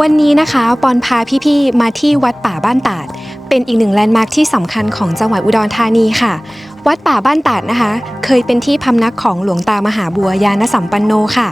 วันนี้นะคะปอนพาพี่ๆมาที่วัดป่าบ้านตาด เป็นอีกหนึ่งแลนด์มาร์คที่สำคัญของจังหวัดอุดรธานีค่ะ วัดป่าบ้านตาดนะคะ เคยเป็นที่พำนักของหลวงตามหาบัวยานสัมปันโนค่ะ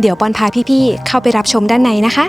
เดี๋ยวปอนพาพี่ๆเข้าไปรับชมด้านในนะคะ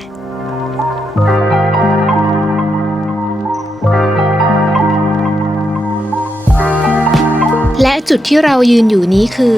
และจุดที่เรายืนอยู่นี้คือ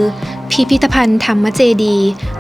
พิพิธภัณฑ์ธรรมเจดี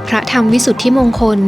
พระธรรมวิสุทธิมงคล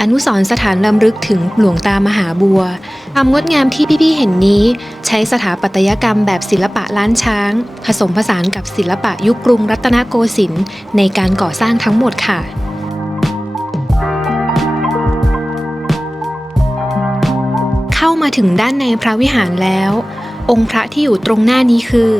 อนุสรสถานลำลึกถึงหลวงตามหาบัวความงดงามที่พี่ๆเห็นนี้ ใช้สถาปัตยกรรมแบบศิลปะล้านช้าง ผสมผสานกับศิลปะยุคกรุงรัตนโกสินทร์ในการก่อสร้างทั้งหมดค่ะเข้ามาถึงด้านในพระวิหารแล้ว องค์พระที่อยู่ตรงหน้านี้คือ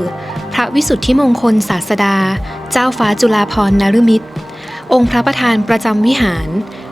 พระวิสุทธิมงคลศาสดา เจ้าฟ้าจุฬาภรณ์นฤมิตร องค์พระประธานประจำวิหาร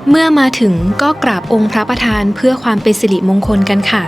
เมื่อมาถึงก็กราบองค์พระประธานเพื่อความเป็นสิริมงคลกันค่ะ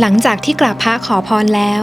หลังจากที่กราบพระขอพรแล้ว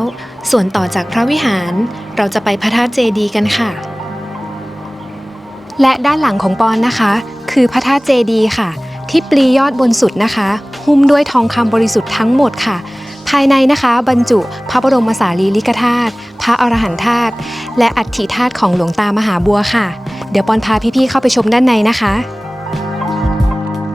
ส่วนต่อจากพระวิหารเราจะไปพระธาตุเจดีกันค่ะ และด้านหลังของปอนนะคะ คือพระธาตุเจดีค่ะ ที่ปลียอดบนสุดนะคะ หุ้มด้วยทองคำบริสุทธิ์ทั้งหมดค่ะ ภายในนะคะบรรจุพระบรมสารีริกธาตุพระอรหันตธาตุและอัฐิธาตุของหลวงตามหาบัวค่ะ เดี๋ยวปอนพาพี่ๆเข้าไปชมด้านในนะคะ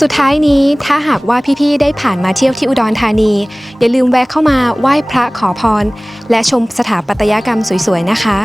สุดท้ายนี้ถ้าหากว่าพี่ๆได้ผ่านมาเที่ยวที่อุดรธานี อย่าลืมแวะเข้ามาไหว้พระขอพร และชมสถาปัตยกรรมสวยๆนะคะ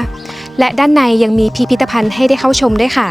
และด้านในยังมีพิพิธภัณฑ์ให้ได้เข้าชมด้วยค่ะ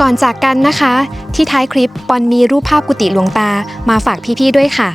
ก่อนจากกันนะคะ ที่ท้ายคลิปปอนมีรูปภาพกุฏิหลวงตามาฝากพี่ๆด้วยค่ะ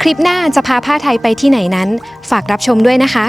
คลิปหน้าจะพาผ้าไทยไปที่ไหนนั้น ฝากรับชมด้วยนะคะ